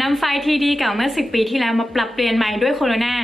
นำไฟล์ทีดีเก่าเมื่อ 10 ปีที่แล้วมาปรับเปลี่ยนใหม่ด้วยโคโรนา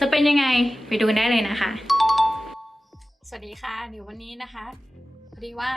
จะเป็นยังไงไปดูกันได้เลยนะคะ สวัสดีค่ะ เดี๋ยววันนี้นะคะพอดีว่า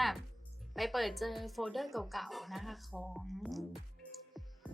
ไปเปิดเจอโฟลเดอร์เก่าๆนะคะของ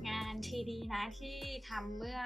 งานทีดีนะที่ทำเมื่อ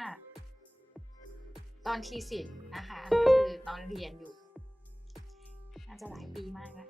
ตอนทีสิทธ์นะคะก็คือตอนเรียนอยู่ น่าจะหลายปีมากแล้ว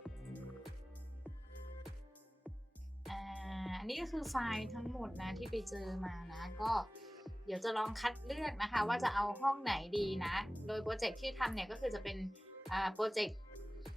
นนี้ก็คือไฟล์ทั้งหมดนะที่ไปเจอมานะก็เดี๋ยวจะลองคัดเลือกนะคะ ว่าจะเอาห้องไหนดีนะ โดยโปรเจกต์ที่ทำเนี่ยก็คือจะเป็นโปรเจกต์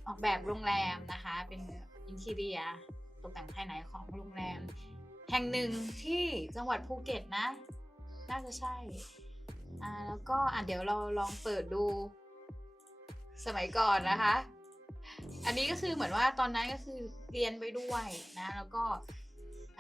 ออกแบบโรงแรมนะคะ เป็นอินทีเรียตกแต่งภายในของโรงแรม แห่งหนึ่งที่จังหวัดภูเก็ตนะ น่าจะใช่อ่าแล้วก็อะเดี๋ยวเราลองเปิดดูสมัยก่อนนะคะ อันนี้ก็คือเหมือนว่าตอนนั้นก็คือเรียนไปด้วยนะ แล้วก็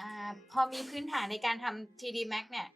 อ่าพอมีพื้นฐานในการทำ 3D Max เนี่ย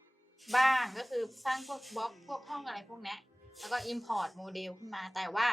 บ้างก็คือสร้างพวกบล็อกพวกห้องอะไรพวกเนี้ยแล้วก็ Import โมเดลขึ้นมา แต่ว่า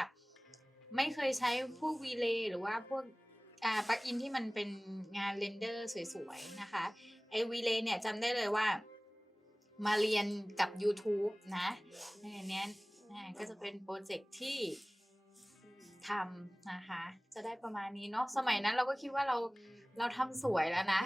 ไม่เคยใช้พวก v l a y หรือว่าพวกอ่าปลั๊กอินที่มันเป็นงานเรนเดอร์สวยๆ นะคะไอ้ v l a y เนี่ยจำได้เลยว่า มาเรียนกับ YouTube นะในเนี้ยก็จะเป็นโปรเจกต์ที่ทำนะคะ จะได้ประมาณนี้เนาะสมัยนั้นเราก็คิดว่าเรา เราทำสวยแล้วนะ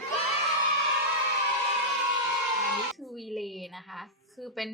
อันนี้คือวีเลนะคะ คือเป็น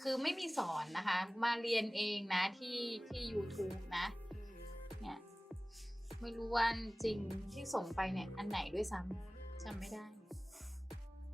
คือไม่มีสอนนะคะ มาเรียนเองนะที่ที่ YouTube นะ เนี่ย ไม่รู้ว่าจริงที่ส่งไปเนี่ยอันไหนด้วยซ้ำจำไม่ได้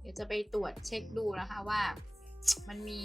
เดี๋ยวจะไปตรวจเช็คดูนะคะว่ามันมี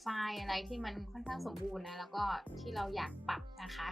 ไฟล์อะไรที่มันค่อนข้างสมบูรณ์นะ แล้วก็ที่เราอยากปรับนะคะ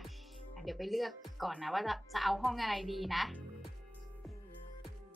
อะเดี๋ยวไปเลือกก่อนนะว่าจะจะเอาห้องอะไรดีนะ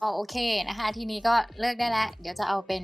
อ๋อโอเคนะคะ ทีนี้ก็เลือกได้แล้ว เดี๋ยวจะเอาเป็น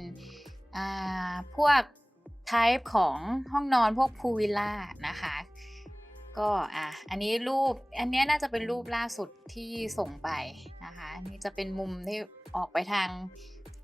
พวก type ของห้องนอนพวกพูวิลล่านะคะ ก็อะอันนี้รูปอันนี้น่าจะเป็นรูปล่าสุดที่ส่งไปนะคะนนี้จะเป็นมุมที่ออกไปทาง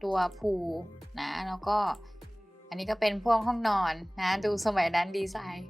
ตัวพูนะแล้วก็อันนี้ก็เป็นพวกห้องนอนนะดูสมัยนั้นดีไซน์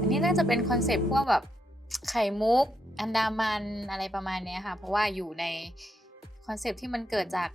อันนี้น่าจะเป็นคอนเซปต์พวกแบบไข่มุก อันดามันอะไรประมาณนี้ค่ะ เพราะว่าอยู่ใน อนเซปที่มันเกิดจาก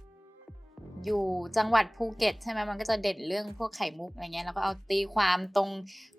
อยู่จังหวัดภูเก็ตใช่ไหมมันก็จะเด่นเรื่องพวกไข่มุกอะไรเงี้ยแล้วก็เอาตีความตรง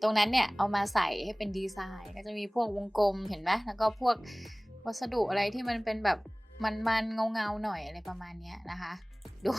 ตรงนั้นเนี่ยเอามาใส่ให้เป็นดีไซน์ ก็จะมีพวกวงกลมเห็นไหมแล้วก็พวกวัสดุอะไรที่มันเป็นแบบมันๆเงาๆหน่อยอะไรประมาณเนี้ยนะคะ ดู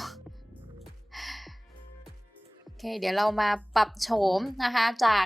โอเคเดี๋ยวเรามาปรับโฉมนะคะจาก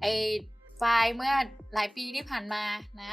ไอไฟล์เมื่อหลายปีที่ผ่านมานะ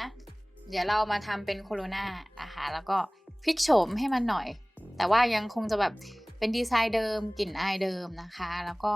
เดี๋ยวเรามาทำเป็นโคโรนานะคะแล้วก็ พลิกโฉมให้มันหน่อย แต่ว่ายังคงจะแบบเป็นดีไซน์เดิมกลิ่นอายเดิมนะคะ แล้วก็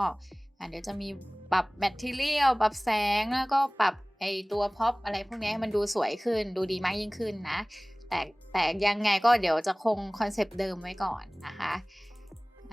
เดี๋ยวจะมีปรับแมทเทียลปรับแสงแล้วก็ปรับไอตัวพ็อปอะไรพวกนี้ให้มันดูสวยขึ้นดูดีมากยิ่งขึ้นนะ แต่แต่ยังไงก็เดี๋ยวจะคงคอนเซปต์เดิมไว้ก่อนนะคะ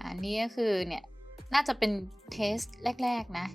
อันนี้ก็คือเนี่ยน่าจะเป็นเทสแรก ๆ นะ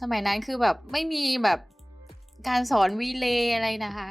สมัยนั้นคือแบบไม่มีแบบการสอนวีเลย์อะไรนะคะ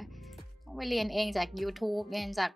ต้องไปเรียนเองจาก YouTube เรียนจาก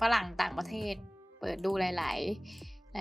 ฝรั่งต่างประเทศ เปิดดูหลาย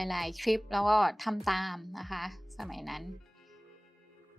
ๆ หลาย ๆ คลิปแล้วก็ทำตามนะคะ สมัยนั้น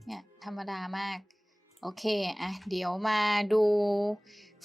เนี่ยธรรมดามาก โอเค อะ เดี๋ยวมาดู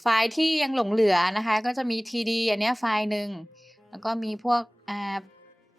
ไฟล์ที่ยังหลงเหลือนะคะ ก็จะมี TD อันเนี้ยไฟล์หนึ่ง แล้วก็มีพวก อ่า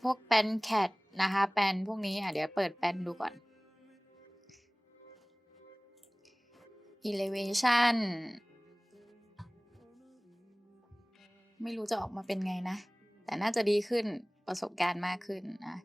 พวกแปนแคทนะคะ แปนพวกนี้ อะ เดี๋ยวเปิดแปนดูก่อน elevation ไม่รู้จะออกมาเป็นไงนะ แต่น่าจะดีขึ้นประสบการณ์มากขึ้นนะ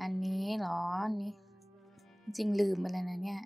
อันนี้หรอนนี้จริงลืมไปแล้วนะเนี่ย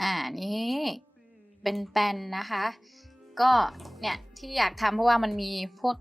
อ่านี้เป็นแปนนะคะ ก็เนี่ยที่อยากทำเพราะว่ามันมีพวก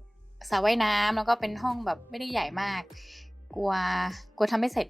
สระว่ายน้ำแล้วก็เป็นห้องแบบไม่ได้ใหญ่มาก กลัวกลัวทำไม่เสร็จ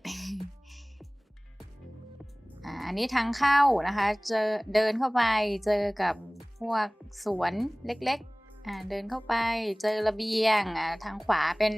อ่าอันนี้ทางเข้านะคะ เจอเดินเข้าไปเจอกับ พวกสวนเล็กๆ เดินเข้าไปเจอระเบียง ทางขวาเป็น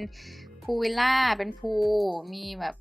พูลวิลล่า เป็นพูลมีแบบ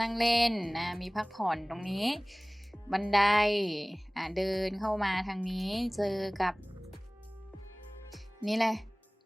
นั่งเล่นนะ มีพักผ่อนตรงนี้ บันไดเดินเข้ามาทางนี้เจอกับ นี่เลย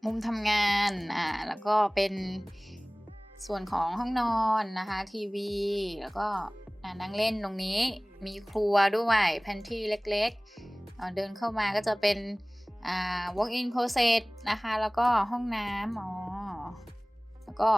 มุมทำงานอ่าแล้วก็เป็นส่วนของห้องนอนนะคะ ทีวี แล้วก็นั่งเล่นตรงนี้มีครัวด้วยแพนที่เล็กๆ เดินเข้ามาก็จะเป็น walk in closet นะคะ แล้วก็ห้องน้ำอ๋อแล้วก็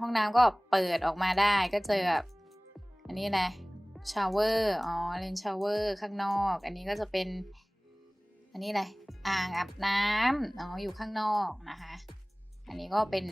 ห้องน้ำก็เปิดออกมาได้ก็เจอแบบอันนี้อะชาวเวอร์อ๋อเลนชาวเวอร์ข้างนอก อันนี้ก็จะเป็น อันนี้อะไรอ่างอาบน้ำอ๋ออยู่ข้างนอกนะคะ อันนี้ก็เป็น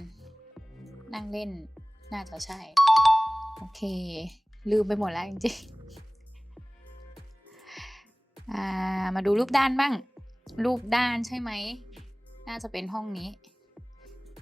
นั่งเล่นน่าจะใช่ โอเค ลืมไปหมดแล้วจริงๆ อ่ามาดูรูปด้านบ้าง รูปด้านใช่ไหม น่าจะเป็นห้องนี้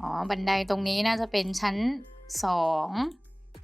อ๋อ บันไดตรงนี้น่าจะเป็นชั้นสอง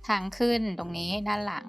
ทางขึ้นตรงนี้ด้านหลัง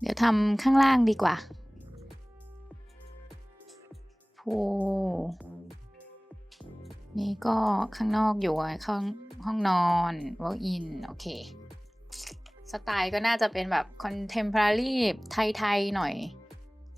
เดี๋ยวทำข้างล่างดีกว่าโอ้นี่ก็ข้างนอกอยู่อะข้างห้องนอน walk in โอเค สไตล์ก็น่าจะเป็นแบบ contemporary ไทยๆหน่อย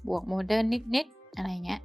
บวกโมเดิร์นนิดๆ อะไรเงี้ย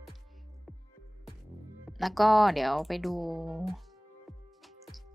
แล้วก็เดี๋ยวไปดู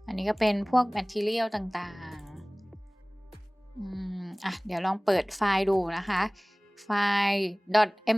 อันนี้ก็เป็นพวกแมทเทียลต่างๆ อืม อะ เดี๋ยวลองเปิดไฟล์ดูนะคะ ไฟล์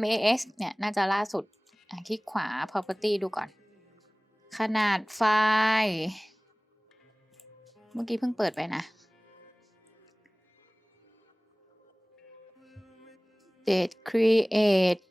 .mas เนี่ย น่าจะล่าสุดอะคลิกขวา property ดูก่อน ขนาดไฟล์ เมื่อกี้เพิ่งเปิดไปนะ date create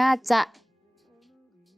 น่าจะ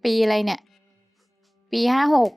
ปีอะไรเนี่ย ปีห้าหก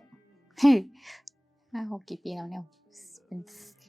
ห้าหกกี่ปีแล้วเนี่ย เป็น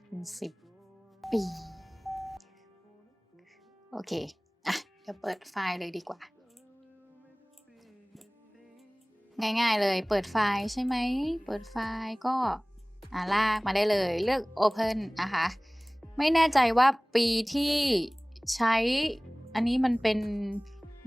เป็นสิบปี โอเค อะ เดี๋ยวเปิดไฟล์เลยดีกว่า ง่ายๆเลยเปิดไฟล์ใช่ไหม เปิดไฟล์ก็ อ่าลากมาได้เลย เลือก Open นะคะ ไม่แน่ใจว่าปีที่ใช้อันนี้มันเป็น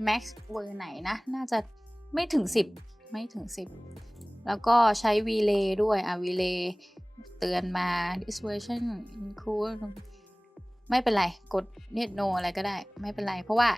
Max เวอร์ไหนนะ น่าจะไม่ถึง 10 ไม่ถึง 10 แล้วก็ใช้ Relay ด้วย อะ Relay เตือนมา this version include ไม่เป็นไร กด net no อะไรก็ได้ ไม่เป็นไร เพราะว่า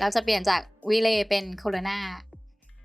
เราจะเปลี่ยนจาก Relay เป็น Corona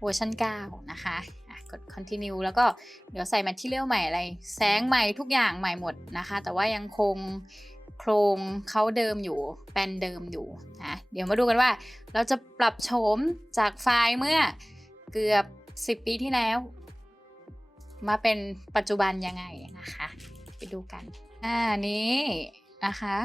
เวอร์ชัน9 นะคะอะกด continue แล้วก็เดี๋ยวใส่ material ใหม่อะไร แสงใหม่ทุกอย่างใหม่หมดนะคะ แต่ว่ายังคง โครงเขาเดิมอยู่แปลนเดิมอยู่นะเดี๋ยวมาดูกันว่า เราจะปรับโฉมจากไฟล์เมื่อเกือบ 10 ปีที่แล้ว มาเป็นปัจจุบันยังไงนะคะ ไปดูกันอ่านี้นะคะ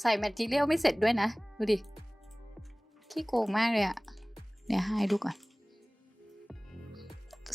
ใส่แมท e เ i ียลไม่เสร็จด้วยนะ ดูดิขี้โกงมากเลยอะเนี่ยให้ดูก่อน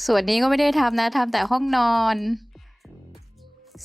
ส่วนนี้ก็ไม่ได้ทำนะทำแต่ห้องนอน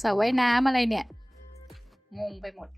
สระว่ายน้ำอะไรเนี่ย งงไปหมด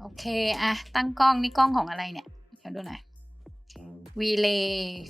โอเคอะตั้งกล้อง นี่กล้องของอะไรเนี่ย เดี๋ยวดูหน่อย Relay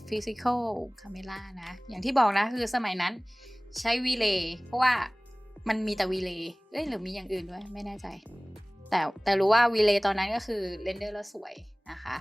Physical Camera นะ อย่างที่บอกนะคือสมัยนั้นใช้ Relay เพราะว่ามันมีแต่ Relay เอ้ยหรือมีอย่างอื่นด้วย ไม่แน่ใจ แต่แต่รู้ว่า Relay ตอนนั้นก็คือเรนเดอร์แล้วสวยนะคะ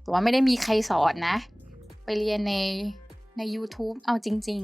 แต่ว่าไม่ได้มีใครสอนนะ ไปเรียนในใน YouTube เอาจริง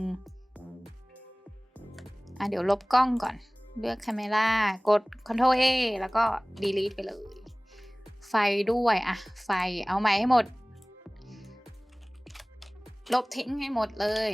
ๆ อะเดี๋ยวลบกล้องก่อน เลือก Camera กด Ctrl A แล้วก็ Delete ไปเลย ไฟด้วยอะไฟเอาใหม่ให้หมด ลบทิ้งให้หมดเลย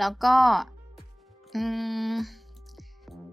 แล้วก็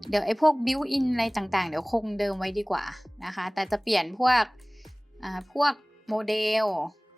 เดี๋ยวไอ้พวก built in อะไรต่างๆ เดี๋ยวคงเดิมไว้ดีกว่านะคะ แต่จะเปลี่ยนพวกอ่าพวกโมเดล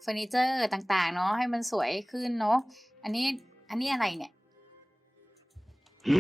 เฟอร์นิเจอร์ต่างๆ เนาะให้มันสวยขึ้นเนาะอันนี้อันนี้อะไรเนี่ย 何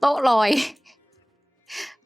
โต๊ะลอย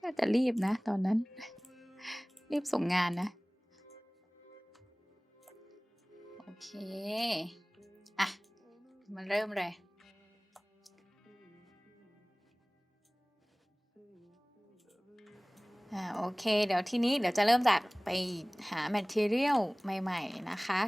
น่าจะรีบนะ ตอนนั้น รีบส่งงานนะ โอเค อะมาเริ่มเลยอ่าโอเค เดี๋ยวทีนี้เดี๋ยวจะเริ่มจากไปหา material ใหม่ ๆ นะคะ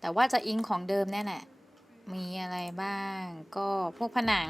แต่ว่าจะอิงของเดิมแน่แหละ มีอะไรบ้างก็พวกผนัง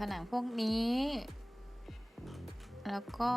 ผนังพวกนี้ แล้วก็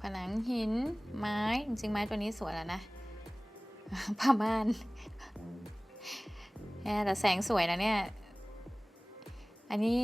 ผนังหินไม้จริงไม้ตัวนี้สวยแล้วนะผ้าม่านแหมแต่แสงสวยนะเนี่ย อันนี้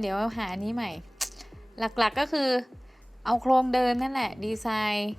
เดี๋ยวหาอันนี้ใหม่ หลักๆก็คือเอาโครงเดิมนั่นแหละ ดีไซน์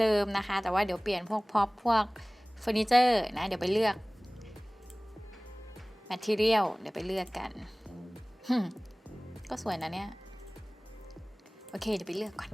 เดิมๆนะคะ แต่ว่าเดี๋ยวเปลี่ยนพวกพ็อปพวก เฟอร์นิเจอร์นะ เดี๋ยวไปเลือก material เดี๋ยวไปเลือกกันก็สวยนะเนี่ย โอเค เดี๋ยวไปเลือกก่อน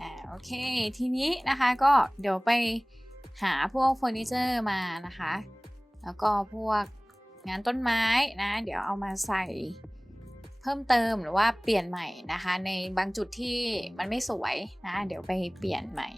อ่า โอเค ทีนี้นะคะก็เดี๋ยวไปหาพวกเฟอร์นิเจอร์มานะคะ แล้วก็พวกงานต้นไม้นะ เดี๋ยวเอามาใส่เพิ่มเติมหรือว่าเปลี่ยนใหม่นะคะ ในบางจุดที่มันไม่สวยนะ เดี๋ยวไปเปลี่ยนใหม่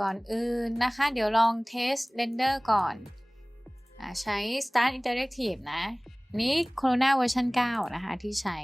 ก่อนอื่นนะคะ เดี๋ยวลองเทสเรนเดอร์ก่อนอใช้ Start Interactive นะ นี้ Corona เวอร์ชัน9 นะคะ ที่ใช้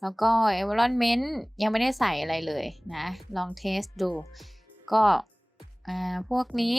แล้วก็ environment ยังไม่ได้ใส่อะไรเลยนะ ลองเทสดู ก็พวกนี้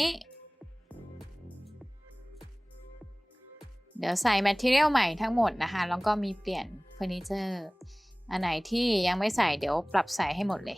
เดี๋ยวใส่ material ใหม่ทั้งหมดนะคะ แล้วก็มีเปลี่ยนเฟอร์นิเจอร์ อันไหนที่ยังไม่ใส่เดี๋ยวปรับใส่ให้หมดเลย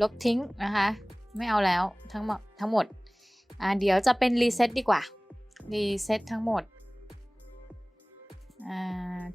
ลบทิ้งนะคะ ไม่เอาแล้วทั้งหมดทั้งหมดเดี๋ยวจะเป็นรีเซ็ตดีกว่า รีเซ็ตทั้งหมด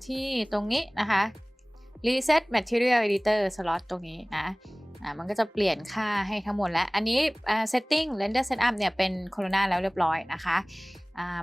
ที่ตรงนี้นะคะ reset material editor slot ตรงนี้นะมันก็จะเปลี่ยนค่าให้ทั้งหมดแล้ว อันนี้ setting render setup เนี่ยเป็น Corona แล้วเรียบร้อยนะคะ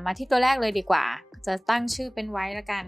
มาที่ตัวแรกเลยดีกว่า จะตั้งชื่อเป็นไว้แล้วกัน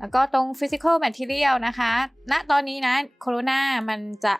แล้วก็ตรง physical material นะคะ ณ ตอนนี้นะ Corona มันจะ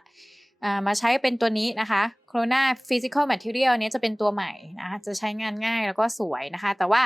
มาใช้เป็นตัวนี้นะคะ Corona Physical Material เนี้ยจะเป็นตัวใหม่นะจะใช้งานง่ายแล้วก็สวยนะคะ แต่ว่า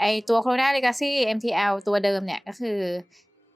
ไอตัว Corona Legacy MTL ตัวเดิมเนี่ยก็คือ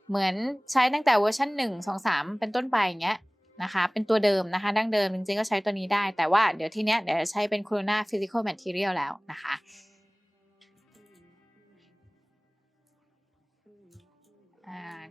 เหมือนใช้ตั้งแต่เวอร์ชัน1 2 3 เป็นต้นไปอย่างเงี้ยนะคะ เป็นตัวเดิมนะคะ ดั้งเดิมจริงๆก็ใช้ตัวนี้ได้ แต่ว่าเดี๋ยวทีเนี้ยเดี๋ยวจะใช้เป็น Corona Physical Material แล้วนะคะ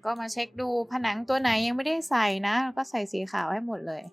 ก็มาเช็คดูผนังตัวไหนยังไม่ได้ใส่นะก็ใส่สีขาวให้หมดเลย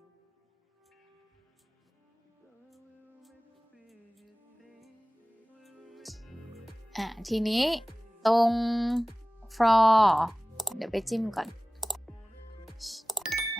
อ่าทีนี้ตรง floor เดี๋ยวไปจิ้มก่อน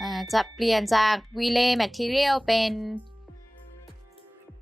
อ่าจะเปลี่ยนจาก relay material เป็น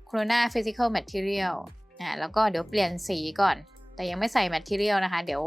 corona physical material อ่าแล้วก็เดี๋ยวเปลี่ยนสีก่อน แต่ยังไม่ใส่ material นะคะ เดี๋ยว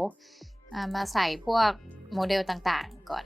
มาใส่พวก โมเดลต่างๆก่อน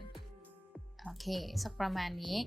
โอเค สักประมาณนี้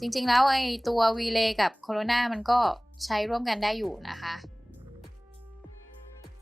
จริงๆแล้วไอ้ตัว v l a y กับ Corona มันก็ใช้ร่วมกันได้อยู่นะคะ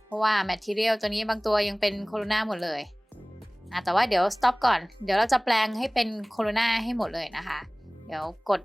เพราะว่า Material ตัวนี้บางตัวยังเป็น Corona หมดเลยนะแต่ว่าเดี๋ยว stop ก่อน เดี๋ยวเราจะแปลงให้เป็น Corona ให้หมดเลยนะคะ เดี๋ยวกด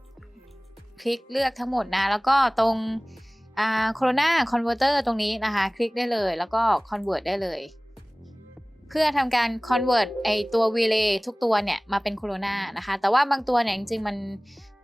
คลิกเลือกทั้งหมดนะ แล้วก็ตรงอ่า Corona Converter ตรงนี้นะคะ คลิกได้เลย แล้วก็ Convert ได้เลย เพื่อทำการ convert ไอตัว relay ทุกตัวเนี่ยมาเป็น corona นะคะ แต่ว่าบางตัวเนี่ยจริงๆมัน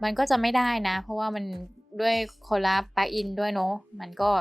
มันก็จะไม่ได้นะ เพราะว่ามันด้วยคนละปลั๊กอินด้วยเนาะมันก็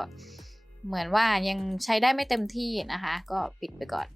เหมือนว่ายังใช้ได้ไม่เต็มที่นะคะ ก็ปิดไปก่อน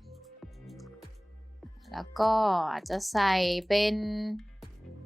แล้วก็อาจจะใส่เป็น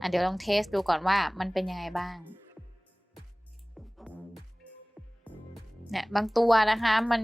อะเดี๋ยวลองเทสดูก่อนว่ามันเป็นยังไงบ้างเนี่ยบางตัวนะคะมัน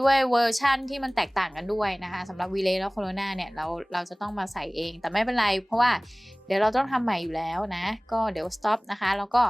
ด้วยเวอร์ชั่นที่มันแตกต่างกันด้วยนะคะสำหรับวีเลแล้วโคโรนาเนี่ยเราเราจะต้องมาใส่เอง แต่ไม่เป็นไร เพราะว่าเดี๋ยวเราต้องทำใหม่อยู่แล้วนะ ก็เดี๋ยว stop นะคะแล้วก็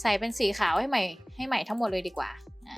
ใส่เป็นสีขาวให้ใหม่ให้ใหม่ทั้งหมดเลยดีกว่านะ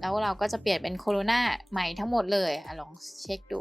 แล้วเราก็จะเปลี่ยนเป็นโคโรนาใหม่ทั้งหมดเลยอลองเช็คดู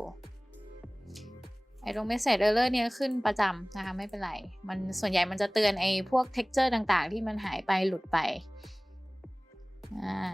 ไอ้ตรง message error เนี่ยขึ้นประจำนะคะไม่เป็นไร มันส่วนใหญ่มันจะเตือนไอ้พวก texture ต่างๆ ที่มันหายไปหลุดไป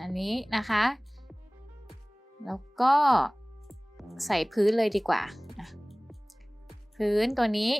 อันนี้นะคะ แล้วก็ใส่พื้นเลยดีกว่า พื้นตัวนี้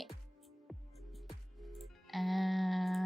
อ่า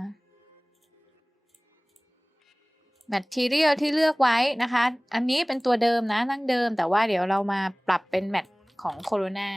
material ที่เลือกไว้นะคะ อันนี้เป็นตัวเดิมนะนั่งเดิม แต่ว่าเดี๋ยวเรามาปรับเป็นแมทของโคโรนา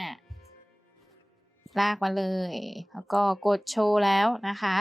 ลากมาเลย แล้วก็กดโชว์แล้วนะคะ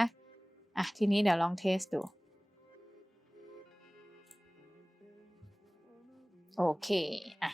อะ ทีนี้เดี๋ยวลองเทสดู โอเค อะ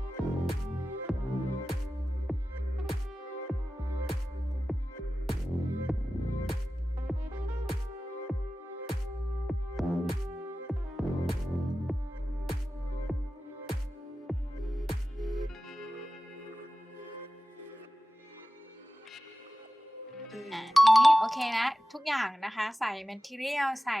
เคนะทุกอย่างนะคะ ใส่ material ใส่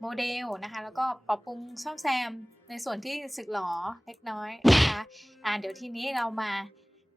โมเดลนะคะ แล้วก็ปรับปรุงซ่อมแซมในส่วนที่สึกหรอเล็กน้อยนะคะอ่าเดี๋ยวทีนี้เรามา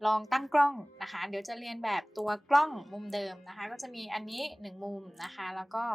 ลองตั้งกล้องนะคะ เดี๋ยวจะเรียนแบบตัวกล้องมุมเดิมนะคะ ก็จะมีอันนี้ 1 มุมนะคะ แล้วก็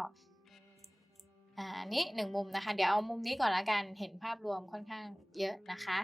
อ่าอันนี้1มุมนะคะ เดี๋ยวเอามุมนี้ก่อนละกัน เห็นภาพรวมค่อนข้างเยอะนะคะ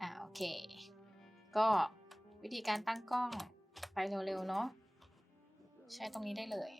อ่าโอเค ก็วิธีการตั้งกล้องไปเร็วๆเนาะใช้ตรงนี้ได้เลย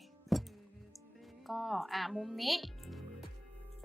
ก็อ่ามุมนี้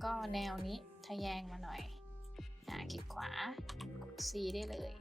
ก็แนวนี้ทะแยงมาหน่อยอ่าคลิกขวา C ได้เลย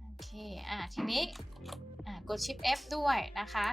โอเคอ่าทีนี้อ่ากด Shift F ด้วยนะคะ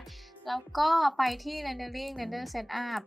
แล้วก็ไปที่ rendering render setup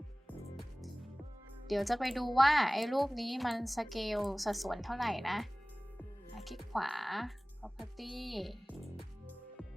เดี๋ยวจะไปดูว่าไอ้รูปนี้มันสเกลสัดส่วนเท่าไหร่นะอ่าคลิกขวา property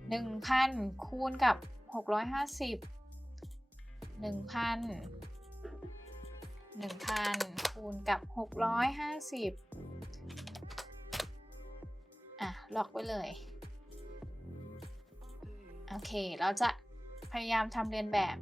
1,000 คูณกับ 650 1,000 1,000คูณกับ650อะ ล็อกไว้เลย โอเค เราจะพยายามทำเรียนแบบ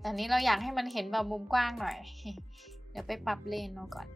แต่นี้เราอยากให้มันเห็นแบบมุมกว้างหน่อย เดี๋ยวไปปรับเลนเราก่อน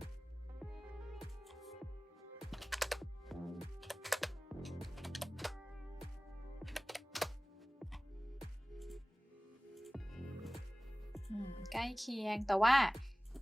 ใกล้เคียงแต่ว่า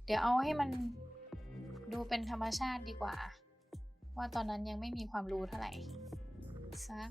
เดี๋ยวเอาให้มันดูเป็นธรรมชาติดีกว่า ว่าตอนนั้นยังไม่มีความรู้เท่าไหร่สัก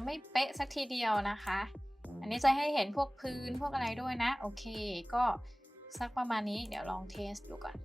จะไม่เป๊ะสักทีเดียวนะคะ อันนี้จะให้เห็นพวกพื้นพวกอะไรด้วยนะ โอเค ก็สักประมาณนี้เดี๋ยวลองเทสดูก่อน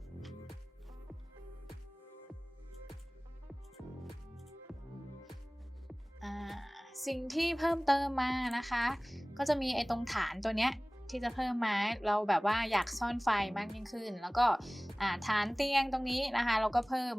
อ่าสิ่งที่เพิ่มเติมมานะคะ ก็จะมีไอ้ตรงฐานตัวเนี้ยที่จะเพิ่มมาเราแบบว่าอยากซ่อนไฟมากยิ่งขึ้น แล้วก็ฐานเตียงตรงนี้นะคะ เราก็เพิ่ม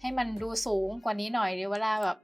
ให้มันดูสูงกว่านี้หน่อยเดี๋ยวเวลาแบบ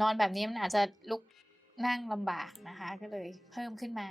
นอนแบบนี้มันอาจจะลุกนั่งลำบากนะคะ ก็เลยเพิ่มขึ้นมา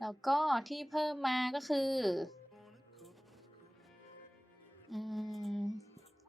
แล้วก็ที่เพิ่มมาก็คืออื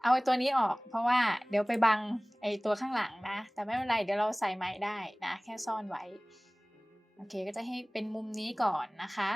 เอาไอ้ตัวนี้ออก เพราะว่าเดี๋ยวไปบังไอ้ตัวข้างหลังนะ แต่ไม่เป็นไรเดี๋ยวเราใส่ไม้ได้นะ แค่ซ่อนไว้ โอเคก็จะให้เป็นมุมนี้ก่อนนะคะ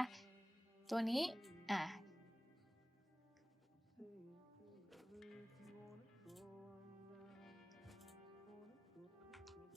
ตัวนี้อะ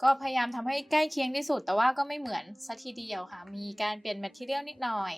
ก็พยายามทำให้ใกล้เคียงที่สุด แต่ว่าก็ไม่เหมือนสัทีเดียวค่ะ มีการเปลี่ยนแมทเทียลนิดหน่อย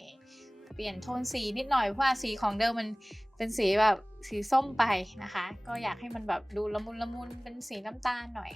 เปลี่ยนโทนสีนิดหน่อยเพราะว่าสีของเดิมมันเป็นสีแบบสีส้มไปนะคะ ก็อยากให้มันแบบดูละมุนละมุนเป็นสีน้ำตาลหน่อย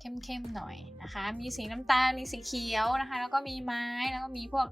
เข้มๆหน่อยนะคะ มีสีน้ำตาล มีสีเขียวนะคะ แล้วก็มีไม้ แล้วก็มีพวก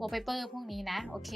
วอลเปเปอร์พวกนี้นะ โอเค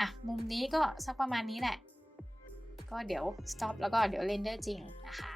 อะ มุมนี้ก็สักประมาณนี้แหละ ก็เดี๋ยว stop แล้วก็เดี๋ยวเรนเดอร์จริงนะคะ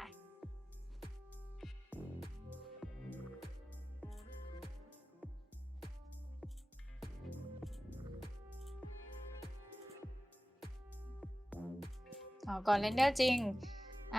อ๋อก่อนเรนเดอร์จริง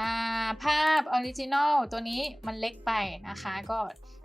าภาพออริจินอลตัวนี้มันเล็กไปนะคะ ก็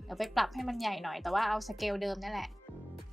เดี๋ยวไปปรับให้มันใหญ่หน่อย แต่ว่าเอาสเกลเดิมนั่นแหละ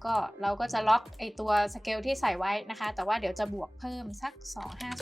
ก็เราก็จะล็อกไอตัวสเกลที่ใส่ไว้นะคะ แต่ว่าเดี๋ยวจะบวกเพิ่มสัก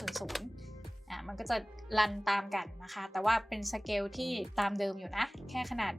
2500อ่ามันก็จะรันตามกันนะคะ แต่ว่าเป็นสเกลที่ตามเดิมอยู่นะ แค่ขนาด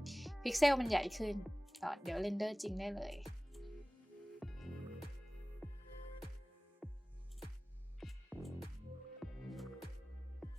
พิกเซลมันใหญ่ขึ้นก็เดี๋ยวเรนเดอร์จริงได้เลย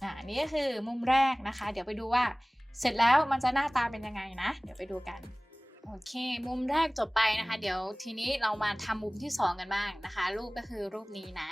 อ่านนี้ก็คือมุมแรกนะคะ เดี๋ยวไปดูว่าเสร็จแล้วมันจะหน้าตาเป็นยังไงนะ เดี๋ยวไปดูกันโอเค มุมแรกจบไปนะคะ เดี๋ยวทีนี้เรามาทำมุมที่ 2 กันบ้างนะคะ รูปก็คือรูปนี้นะ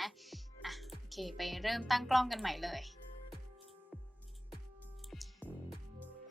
อะโอเค ไปเริ่มตั้งกล้องกันใหม่เลย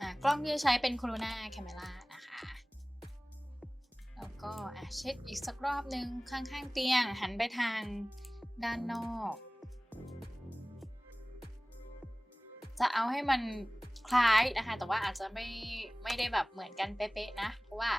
อะกล้องที่ใช้เป็น Corona Camera นะคะ แล้วก็อะเช็คอีกสักรอบนึงข้างๆเตียง หันไปทางด้านนอก จะเอาให้มันคล้ายนะคะ แต่ว่าอาจจะไม่ไม่ได้แบบเหมือนกันเป๊ะๆนะ เพราะว่า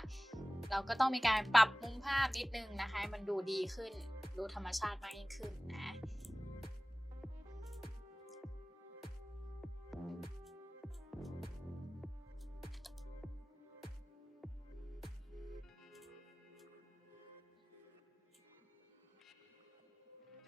เราก็ต้องมีการปรับมุมภาพนิดนึงนะคะมันดูดีขึ้น ดูธรรมชาติมากยิ่งขึ้นนะ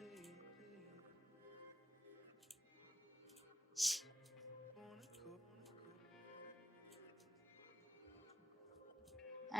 อืม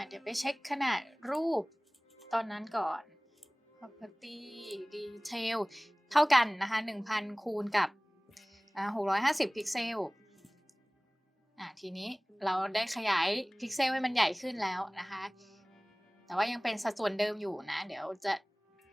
เดี๋ยวไปเช็คขนาดรูปตอนนั้นก่อน property detail เท่ากันนะคะ 1,000 คูณกับอ่า650 พิกเซลอะทีนี้เราได้ขยายพิกเซลให้มันใหญ่ขึ้นแล้วนะคะ แต่ว่ายังเป็นสัดส่วนเดิมอยู่นะ เดี๋ยวจะ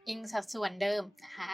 อิงสัดส่วนเดิมนะคะ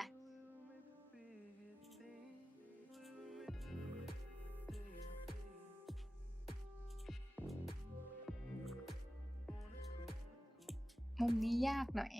มุมนี้ยากหน่อย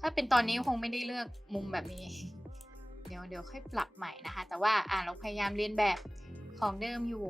ถ้าเป็นตอนนี้คงไม่ได้เลือกมุมแบบนี้ เดี๋ยวเดี๋ยวค่อยปรับใหม่นะคะ แต่ว่าอ่าเราพยายามเรียนแบบของเดิมอยู่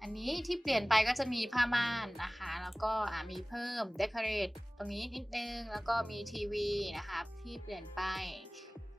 อันนี้ที่เปลี่ยนไปก็จะมีผ้าม่านนะคะ แล้วก็อ่ามีเพิ่ม decorate ตรงนี้นิดนึง แล้วก็มีทีวีนะคะที่เปลี่ยนไป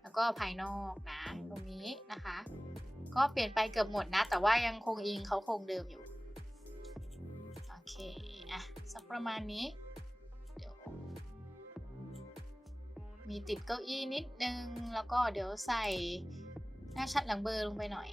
แล้วก็ภายนอกนะ ตรงนี้นะคะ ก็เปลี่ยนไปเกือบหมดนะ แต่ว่ายังคงอิงเขาคงเดิมอยู่ เค อะ สักประมาณนี้ เดี๋ยว มีติดเก้าอี้นิดนึง แล้วก็เดี๋ยวใส่หน้าชัดหลังเบอร์ลงไปหน่อย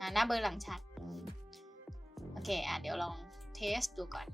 อ่าหน้าเบอร์หลังชัด โอเค อะ เดี๋ยวลองเทสดูก่อน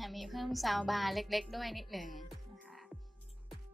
อะมีเพิ่มซาวบาร์เล็ก ๆ ด้วยนิดหนึ่งนะคะ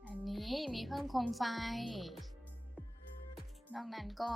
อันนี้มีเพิ่มโคมไฟ นอกนั้นก็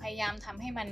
พยายามทำให้มัน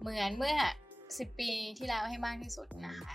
เหมือนเมื่อ 10 ปีที่แล้วให้มากที่สุดนะคะ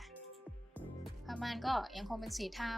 ผ้าม่านก็ยังคงเป็นสีเทา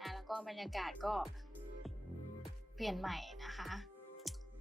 นะแล้วก็บรรยากาศก็เปลี่ยนใหม่นะคะ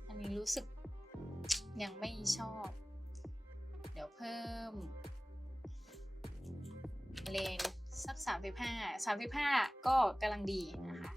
อันนี้รู้สึกยังไม่ชอบ เดี๋ยวเพิ่ม เลนสัก 35 35 ก็กำลังดีนะคะ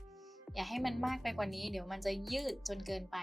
อย่าให้มันมากไปกว่านี้ เดี๋ยวมันจะยืดจนเกินไป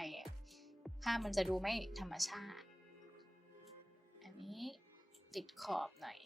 ภาพมันจะดูไม่ธรรมชาติ อันนี้ติดขอบหน่อย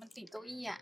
มันติดเก้าอี้อะ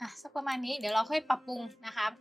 อะสักประมาณนี้เดี๋ยวเราค่อยปรับปรุงนะครับ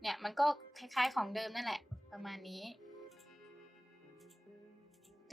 เนี่ยมันก็คล้ายๆของเดิมนั่นแหละ ประมาณนี้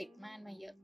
ติดม่านมาเยอะ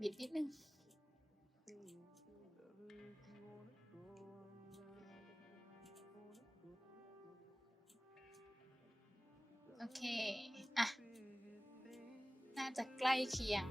บิดนิดนึง โอเค อะ น่าจะใกล้เคียง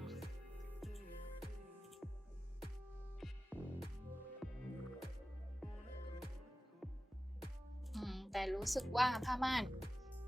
อืมแต่รู้สึกว่าผ้าม่าน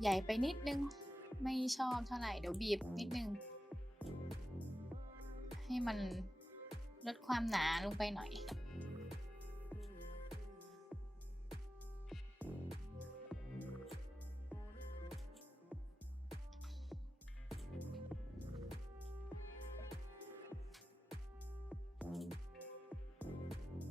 ใหญ่ไปนิดนึง ไม่ชอบเท่าไหร่ เดี๋ยวบีบนิดนึง ให้มันลดความหนาลงไปหน่อย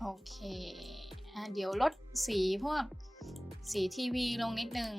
โอเค อะเดี๋ยวลดสีพวกสีทีวีลงนิดนึง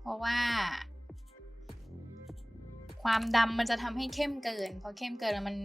เพราะว่า ความดำมันจะทำให้เข้มเกิน พอเข้มเกินแล้วมัน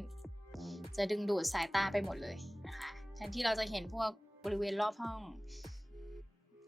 จะดึงดูดสายตาไปหมดเลยนะคะแทนที่เราจะเห็นพวกบริเวณรอบห้อง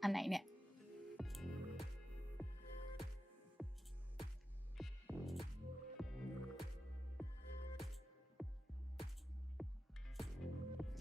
อันไหนเนี่ย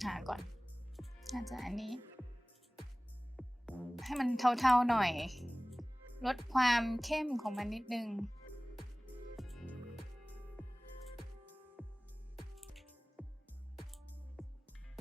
หาก่อน น่าจะอันนี้ ให้มันเทาๆหน่อย ลดความเข้มของมันนิดนึง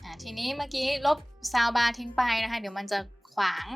อะทีนี้เมื่อกี้ลบซาวบาร์ทิ้งไปนะคะ เดี๋ยวมันจะขวาง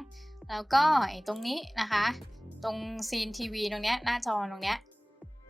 แล้วก็ไอ้ตรงนี้นะคะ ตรงซีนทีวีตรงเนี้ยหน้าจอตรงเนี้ย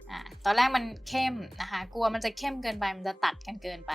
อะตอนแรกมันเข้มนะคะ กลัวมันจะเข้มเกินไป มันจะตัดกันเกินไป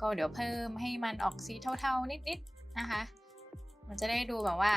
ก็เดี๋ยวเพิ่มให้มันออกสีเทาๆนิดๆนะคะ มันจะได้ดูแบบว่า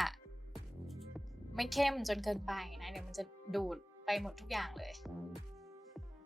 ไม่เข้มจนเกินไปนะ เดี๋ยวมันจะดูดไปหมดทุกอย่างเลย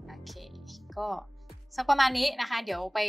โอเค ก็สักประมาณนี้นะคะ เดี๋ยวไป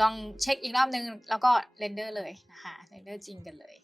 ลองเช็คอีกรอบนึง แล้วก็เรนเดอร์เลยนะคะ เรนเดอร์จริงกันเลย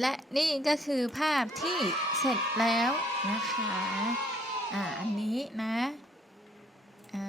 และนี่ก็คือภาพที่เสร็จแล้วนะคะ อ่า อันนี้นะ อ่า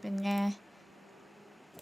เป็นไง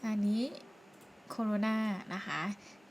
อันนี้โคโรนานะคะ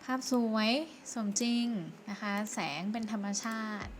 ภาพสวยสมจริงนะคะ แสงเป็นธรรมชาติ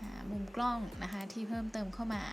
อ่ามุมกล้องนะคะที่เพิ่มเติมเข้ามา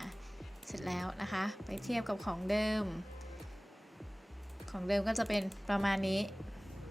เสร็จแล้วนะคะ ไปเทียบกับของเดิม ของเดิมก็จะเป็นประมาณนี้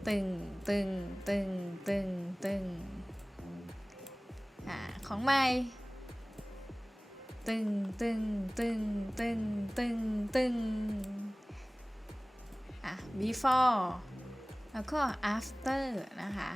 ตึงตึงตึงตึงตึงอ่าของใหม่ตึงตึงตึงตึงตึงตึงอะ before แล้วก็ after นะคะ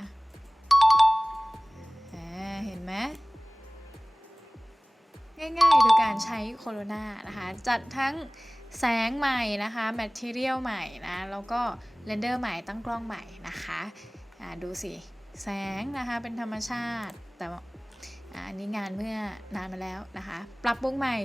เห็นไหมง่ายๆโดยการใช้โคโรนานะคะ จัดทั้งแสงใหม่นะคะ material ใหม่นะ แล้วก็ เรนเดอร์ใหม่ตั้งกล้องใหม่นะคะดูสิ แสงนะคะเป็นธรรมชาติ แต่อันนี้งานเมื่อนานมาแล้วนะคะ ปรับปรุงใหม่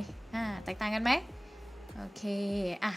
แตกต่างกันไหมโอเคอะ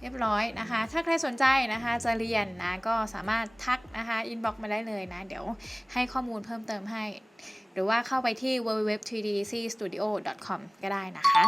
เรียบร้อยนะคะ ถ้าใครสนใจนะคะจะเรียนนะก็สามารถทักนะคะอินบ็อกมาได้เลยนะ เดี๋ยวให้ข้อมูลเพิ่มเติมให้ หรือว่าเข้าไปที่ www3dcstudio.com ก็ได้นะคะ